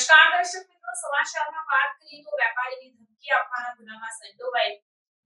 નમસ્કાર દર્શક મિત્રો સમાચારમાં વાત કરીએ તો વેપારીની ધમકી આપવાના ગુનામાં સંડોવાયેલ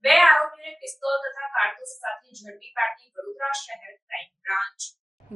બે આરોપીને પિસ્તોલ તથા કારતૂસ સાથે ઝડપી પાડતી વડોદરા શહેર ક્રાઇમ બ્રાન્ચ.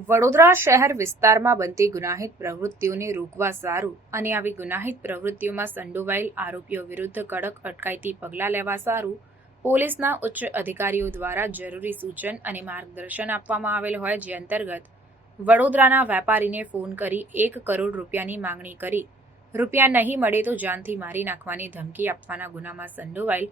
વડોદરા શહેર વિસ્તારમાં બનતી ગુનાહિત પ્રવૃત્તિઓને રોકવા સારું અને આવી ગુનાહિત પ્રવૃત્તિઓમાં સંડોવાયેલ આરોપીઓ વિરુદ્ધ કડક અટકાયતી પગલાં લેવા સારું, પોલીસના ઉચ્ચ અધિકારીઓ દ્વારા જરૂરી સૂચન અને માર્ગદર્શન આપવામાં આવેલ હોય જે અંતર્ગત વડોદરાના વેપારીને ફોન કરી એક કરોડ રૂપિયાની માંગણી કરી રૂપિયા નહીં મળે તો જાનથી મારી નાખવાની ધમકી આપવાના ગુનામાં સંડોવાયેલ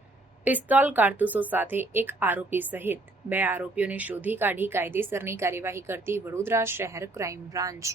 પિસ્તોલ કારતૂસો સાથે એક આરોપી સહિત બે આરોપીઓને શોધી કાઢી કાયદેસરની કાર્યવાહી કરતી વડોદરા શહેર ક્રાઇમ બ્રાન્ચ.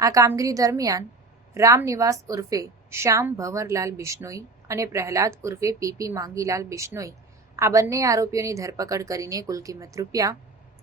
આ કામગીરી દરમિયાન રામનિવાસ ઉર્ફે શ્યામ ભંવરલાલ બિશ્નોઈ અને પ્રહલાદ ઉર્ફે પીપી માંગીલાલ બિશ્નોઈ આ બંને આરોપીઓની ધરપકડ કરીને કુલ કિંમત રૂપિયા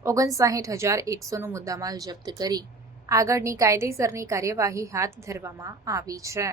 ઓગણસાહીઠ હજાર એકસોનો મુદ્દામાલ જપ્ત કરી આગળની કાયદેસરની કાર્યવાહી હાથ ધરવામાં આવી છે.